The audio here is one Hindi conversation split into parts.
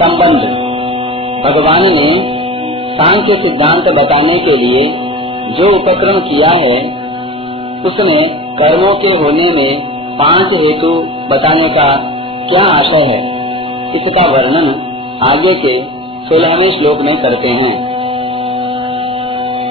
संबंध भगवान ने सांख्य सिद्धांत बताने के लिए जो उपक्रम किया है, उसमें कर्मों के होने में पाँच हेतु बताने का क्या आशय है, इसका वर्णन आगे के सोलहवें श्लोक में करते हैं।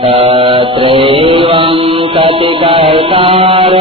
तत्रैवं कपिकर्तार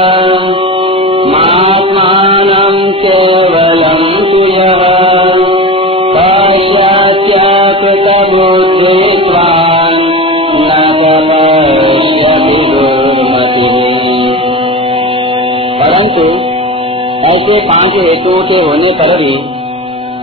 पाँच हेतुओं के होने पर भी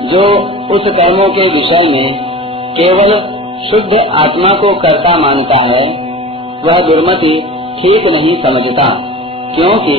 जो उस कर्मों के विषय में केवल शुद्ध आत्मा को कर्ता मानता है, वह दुर्मति ठीक नहीं समझता, क्योंकि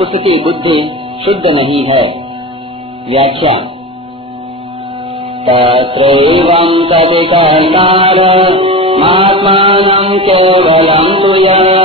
उसकी बुद्धि शुद्ध नहीं है। व्याख्या। तत्रैवं कविकर्तार मात्मानं केवलं तु पश्यत्यकृतबुद्धित्वा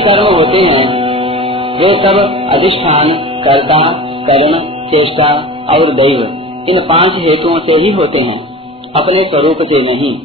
कर्म होते हैं, वे सब अधिष्ठान, कर्ता, करण, चेष्टा और दैव, इन पाँच हेतुओं से ही होते हैं, अपने स्वरूप से नहीं।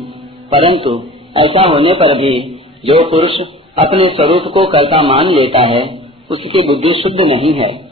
परंतु ऐसा होने पर भी जो पुरुष अपने स्वरूप को कर्ता मान लेता है, उसकी बुद्धि शुद्ध नहीं है।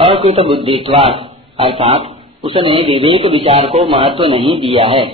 अकृत बुद्धित्वात, अर्थात उसने विवेक विचार को महत्व नहीं दिया है।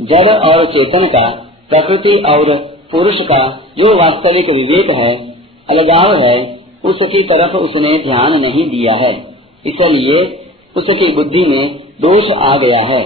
जड़ और चेतन का प्रकृति और पुरुष का जो वास्तविक विवेक है, अलगाव है, उसकी तरफ़ उसने ध्यान नहीं दिया है। इसलिए उसकी बुद्धि में दोष आ गया है।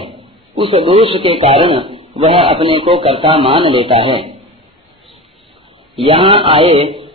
उस दोष के कारण वह अपने को कर्ता मान लेता है। यहाँ आए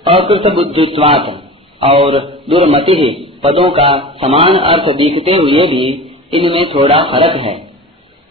अकृत बुद्धित्वात और दुर्मति पदों का समान अर्थ दिखते हुए भी इनमें थोड़ा फ़र्क है।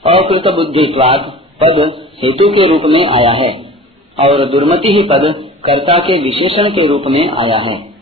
अकृत बुद्धित्वात पद हेतु के रूप में आया है। और दुर्मति ही पद कर्ता के विशेषण के रूप में आया है।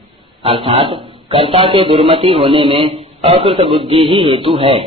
अर्थात, कर्ता के दुर्मति होने में अकृत बुद्धि ही हेतु है।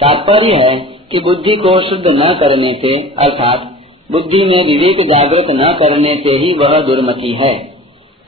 तात्पर्य है कि बुद्धि को शुद्ध न करने से, अर्थात, बुद्धि में विवेक जागृत न करने से ही वह दुर्मति है।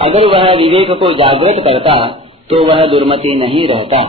अगर वह विवेक को जागृत करता तो वह दुर्मति नहीं रहता।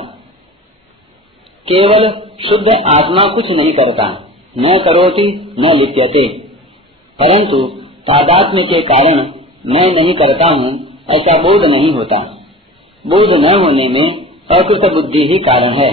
केवल शुद्ध आत्मा कुछ नहीं करता, न करोति, न लिप्यते। परंतु तादात्म्य के कारण मैं नहीं करता हूँ, ऐसा बोध नहीं होता। बोध न होने में अकृत बुद्धि ही कारण है।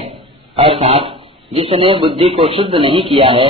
अर्थात जिसने बुद्धि को शुद्ध नहीं किया है,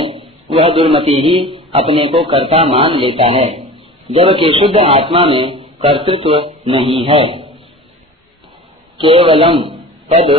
वह दुर्मति ही अपने को कर्ता मान लेता है, जबकि शुद्ध आत्मा में कर्तृत्व नहीं है। केवलम पद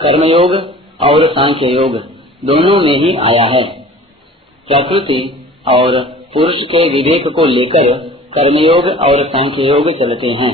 कर्मयोग और सांख्य योग दोनों में ही आया है, प्रकृति और पुरुष के विवेक को लेकर कर्मयोग और सांख्य योग चलते हैं।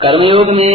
कर्मयोग में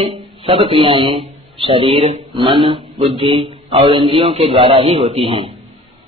सब क्रियाएँ शरीर मन बुद्धि और इंद्रियों के द्वारा ही होती हैं,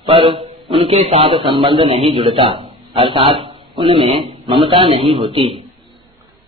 पर उनके साथ संबंध नहीं जुड़ता अर्थात उनमें ममता नहीं होती।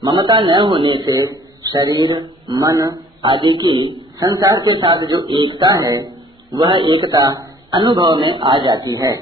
ममता न होने से शरीर मन आदि की संसार के साथ जो एकता है वह एकता अनुभव में आ जाती है।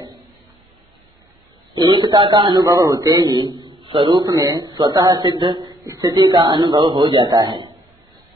एकता का अनुभव होते ही स्वरूप में स्वतः सिद्ध स्थिति का अनुभव हो जाता है।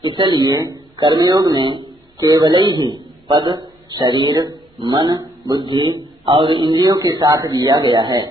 इसलिए कर्मयोग में केवल ही पद, शरीर, मन, बुद्धि और इंद्रियों के साथ लिया गया है।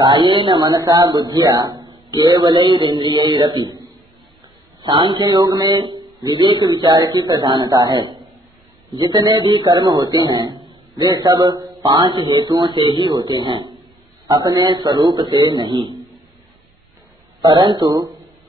काये न मनसा बुद्धिया केवल सांख्य योग में विवेक विचार की प्रधानता है। जितने भी कर्म होते हैं, वे सब पाँच हेतुओं से ही होते हैं। अपने स्वरूप से नहीं। परंतु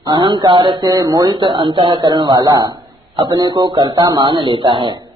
अहंकार से मोहित अंतकरण वाला अपने को कर्ता मान लेता है।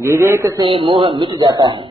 विवेक से मोह मिट जाता है।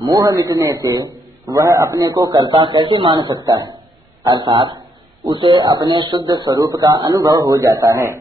मोह मिटने से वह अपने को कर्ता कैसे मान सकता है? अर्थात उसे अपने शुद्ध स्वरूप का अनुभव हो जाता है।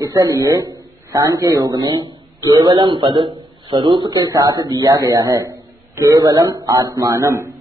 इसलिए सांख्य योग में केवलम पद स्वरूप के साथ दिया गया है। केवलम आत्मानम।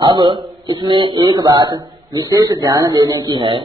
अब इसमें एक बात विशेष ध्यान देने की है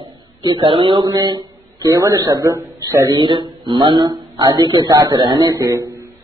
कि कर्मयोग में केवल शब्द शरीर, मन आदि के साथ रहने से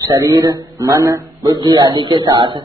शरीर, मन, बुद्धि आदि के साथ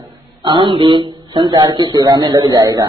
अहम भी संसार की सेवा में लग जाएगा,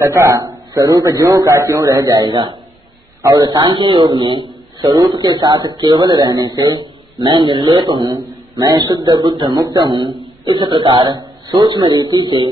तथा स्वरूप ज्यो का क्यों रह जाएगा। और सांख्य योग में स्वरूप के साथ केवल रहने से मैं निर्लेप हूँ, मैं शुद्ध बुद्ध मुक्त हूँ, इस प्रकार सूक्ष्म रीति से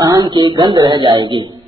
अहम की गंध रह जाएगी।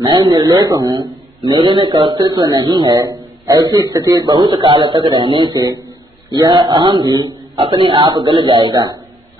मैं निर्लेप हूँ, मेरे में कर्तृत्व नहीं है, ऐसी स्थिति बहुत काल तक रहने से यह अहम भी अपने आप गल जाएगा,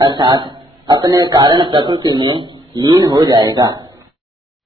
अर्थात अपने कारण प्रकृति में लीन हो जाएगा।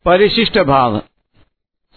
परिशिष्ट भाव।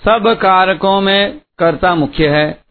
सब कारकों में कर्ता मुख्य है।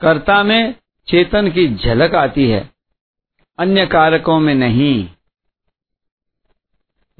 कर्ता में चेतन की झलक आती है। अन्य कारकों में नहीं।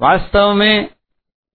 वास्तव में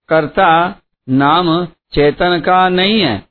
कर्ता नाम चेतन का नहीं है।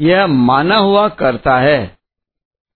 यह माना हुआ करता है।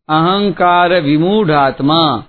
अहंकार विमूढ़ आत्मा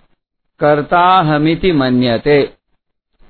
कर्ता हमिति मन्यते।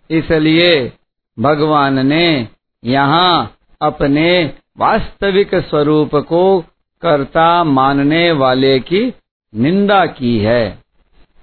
इसलिए भगवान ने यहाँ अपने वास्तविक स्वरूप को कर्ता मानने वाले की निंदा की है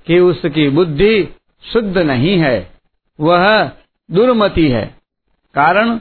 कि उसकी बुद्धि शुद्ध नहीं है। वह दुर्मति है। कारण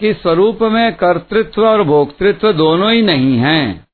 कि स्वरूप में कर्तृत्व और भोक्तृत्व दोनों ही नहीं हैं।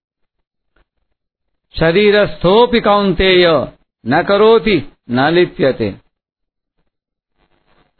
शरीरस्थोपि कौंतेय न करोति, न लिप्यते।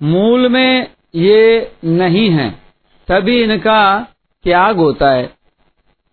मूल में ये नहीं है, तभी इनका त्याग होता है।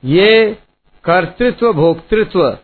ये कर्तृत्व, भोक्तृत्व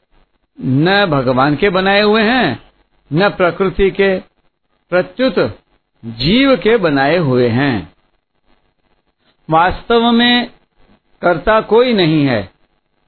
न भगवान के बनाए हुए हैं, न प्रकृति के प्रत्युत जीव के बनाए हुए हैं। वास्तव में कर्ता कोई नहीं है।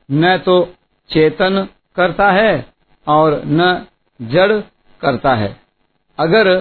न तो चेतन करता है और न जड़ करता है। अगर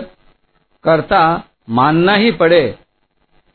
कर्ता मानना ही पड़े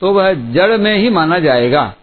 तो वह जड़ में ही माना जाएगा।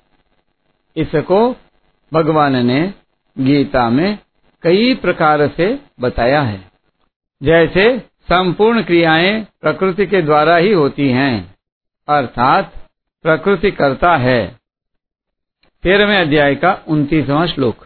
इसको भगवान ने गीता में कई प्रकार से बताया है। जैसे संपूर्ण क्रियाएँ प्रकृति के द्वारा ही होती हैं। अर्थात, प्रकृति करता है। तेरहवें अध्याय का उन्तीसवां श्लोक।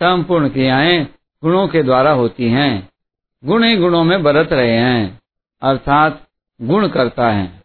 संपूर्ण क्रियाएँ गुणों के द्वारा होती हैं। गुण ही गुणों में बरत रहे हैं। अर्थात, गुण करता है।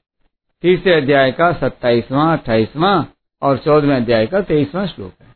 तीसरे अध्याय का सत्ताईसवां, अट्ठाईसवां और चौदहवें अध्याय का तेईसवां श्लोक है।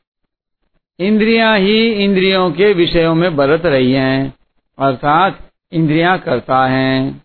इंद्रियाँ ही इंद्रियों के विषयों में बरत रही हैं। अर्थात इंद्रियाँ करता है।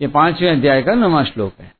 ये पाँचवें अध्याय का नवा श्लोक है।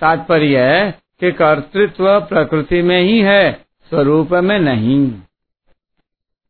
तात्पर्य है कि कर्तृत्व प्रकृति में ही है, स्वरूप में नहीं।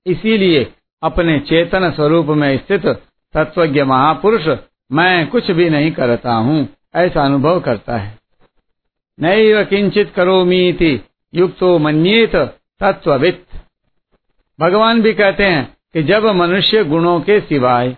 इसीलिए अपने चेतन स्वरूप में स्थित तत्वज्ञ महापुरुष मैं कुछ भी नहीं करता हूँ, ऐसा अनुभव करता है। नैव किंचित करो करोमीति युक्तो मन्येत तत्वित भगवान भी कहते हैं कि जब मनुष्य गुणों के सिवाय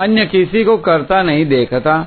अन्य किसी को करता नहीं देखता,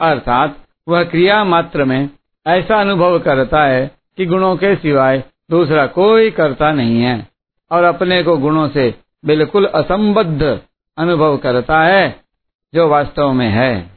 अर्थात वह क्रिया मात्र में ऐसा अनुभव करता है कि गुणों के सिवाय दूसरा कोई करता नहीं है, और अपने को गुणों से बिल्कुल असंबद्ध अनुभव करता है, जो वास्तव में है।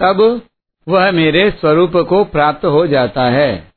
तब वह मेरे स्वरूप को प्राप्त हो जाता है।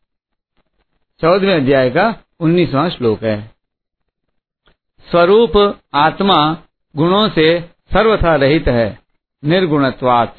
चौदहवें अध्याय का उन्नीसवां श्लोक है। स्वरूप आत्मा गुणों से सर्वथा रहित है, निर्गुणत्वात्।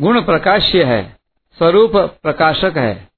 गुण प्रकाश्य है, स्वरूप प्रकाशक है।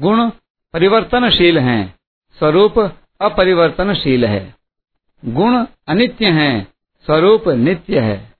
गुण परिवर्तनशील हैं, स्वरूप अपरिवर्तनशील है। गुण अनित्य हैं, स्वरूप नित्य है।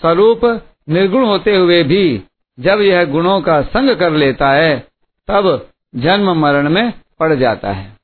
स्वरूप निर्गुण होते हुए भी जब यह गुणों का संग कर लेता है, तब जन्म मरण में पड़ जाता है।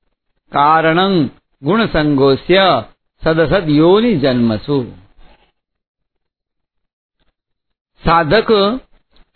कारणं गुण संगोस्य सदसद योनि जन्मसु। साधक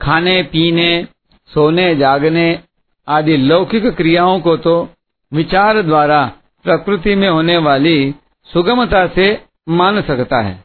खाने, पीने, सोने, जागने आदि लौकिक क्रियाओं को तो विचार द्वारा प्रकृति में होने वाली सुगमता से मान सकता है।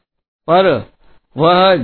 पर वह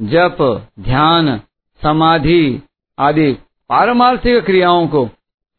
जप, ध्यान, समाधि आदि पारमार्थिक क्रियाओं को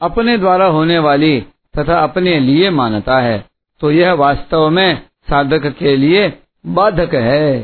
अपने द्वारा होने वाली तथा अपने लिए मानता है। तो यह वास्तव में साधक के लिए बाधक है।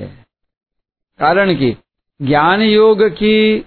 कारण कि, ज्ञान योग की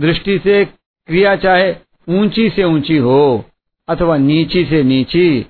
दृष्टि से क्रिया चाहे ऊँची से ऊँची हो अथवा नीची से नीची,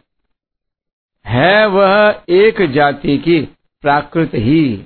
है वह एक जाति की प्राकृत ही।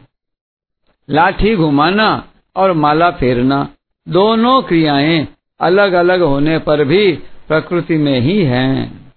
लाठी घुमाना और माला फेरना दोनों क्रियाएँ अलग अलग होने पर भी प्रकृति में ही हैं।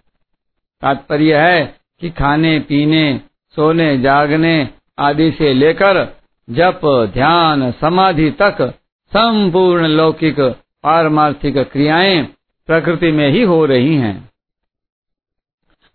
तात्पर्य है कि खाने, पीने, सोने, जागने आदि से लेकर जप, ध्यान, समाधि तक संपूर्ण लौकिक, पारमार्थिक क्रियाएँ प्रकृति में ही हो रही हैं।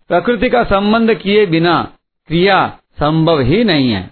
प्रकृति का संबंध किए बिना क्रिया संभव ही नहीं है।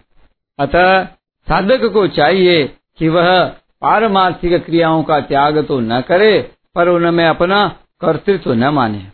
अतः साधक को चाहिए कि वह पारमार्थिक क्रियाओं का त्याग तो न करे, पर उनमें अपना कर्तृत्व न माने।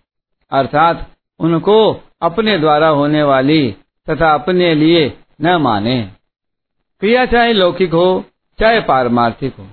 अर्थात उनको अपने द्वारा होने वाली तथा अपने लिए न माने। क्रिया चाहे लौकिक हो, चाहे पारमार्थिक हो,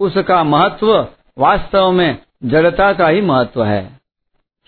उसका महत्व वास्तव में जड़ता का ही महत्व है।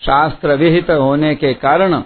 शास्त्र विहित होने के कारण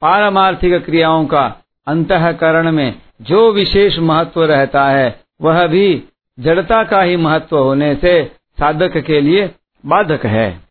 पारमार्थिक क्रियाओं का अंतकरण में जो विशेष महत्व रहता है, वह भी जड़ता का ही महत्व होने से साधक के लिए बाधक है।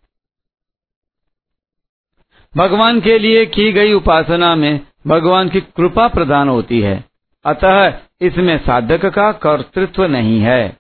भगवान के लिए की गई उपासना में भगवान की कृपा प्रदान होती है। अतः इसमें साधक का कर्तृत्व नहीं है।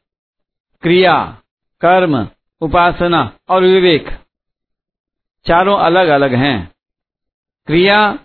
क्रिया, कर्म, उपासना और विवेक चारों अलग अलग हैं। क्रिया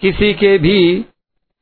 किसी के भी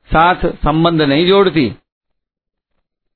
साथ संबंध नहीं जोड़ती।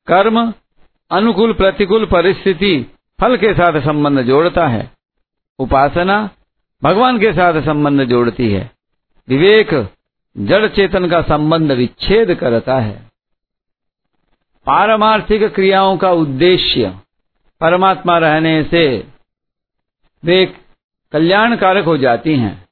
कर्म अनुकूल प्रतिकूल परिस्थिति फल के साथ संबंध जोड़ता है। उपासना भगवान के साथ संबंध जोड़ती है। विवेक जड़ चेतन का संबंध विच्छेद करता है। पारमार्थिक क्रियाओं का उद्देश्य परमात्मा रहने से वे कल्याणकारक हो जाती हैं।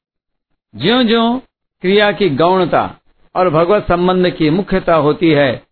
ज्यो ज्यो क्रिया की गौणता और भगवत संबंध की मुख्यता होती है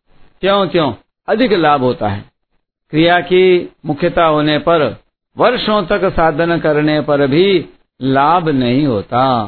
त्यों त्यों अधिक लाभ होता है। क्रिया की मुख्यता होने पर वर्षों तक साधन करने पर भी लाभ नहीं होता।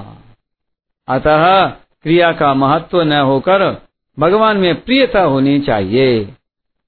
अतः क्रिया का महत्व न होकर भगवान में प्रियता होनी चाहिए।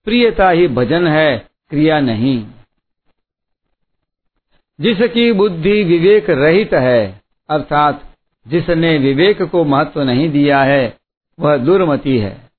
प्रियता ही भजन है, क्रिया नहीं। जिसकी बुद्धि विवेक रहित है, अर्थात जिसने विवेक को महत्व नहीं दिया है, वह दुर्मति है।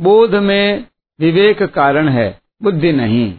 बोध में विवेक कारण है, बुद्धि नहीं।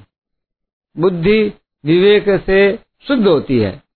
बुद्धि विवेक से शुद्ध होती है।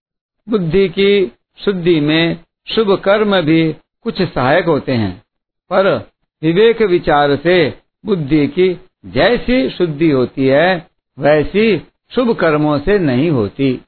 बुद्धि की शुद्धि में शुभ कर्म भी कुछ सहायक होते हैं। पर विवेक विचार से बुद्धि की जैसी शुद्धि होती है, वैसी शुभ कर्मों से नहीं होती।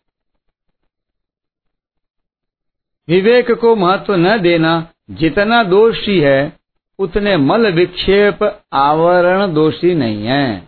विवेक को महत्व न देना जितना दोषी है, उतने मल विक्षेप आवरण दोषी नहीं है।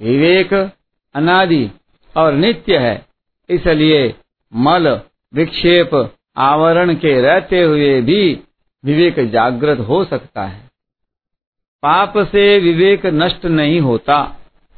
विवेक अनादि और नित्य है, इसलिए मल विक्षेप आवरण के रहते हुए भी विवेक जागृत हो सकता है। पाप से विवेक नष्ट नहीं होता,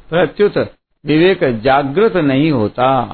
प्रत्युत विवेक जागृत नहीं होता।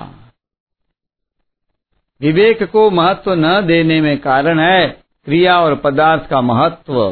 विवेक को महत्व न देने में कारण है क्रिया और पदार्थ का महत्व।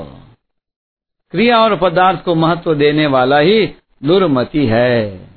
क्रिया और पदार्थ को महत्व देने वाला ही दुर्मति है।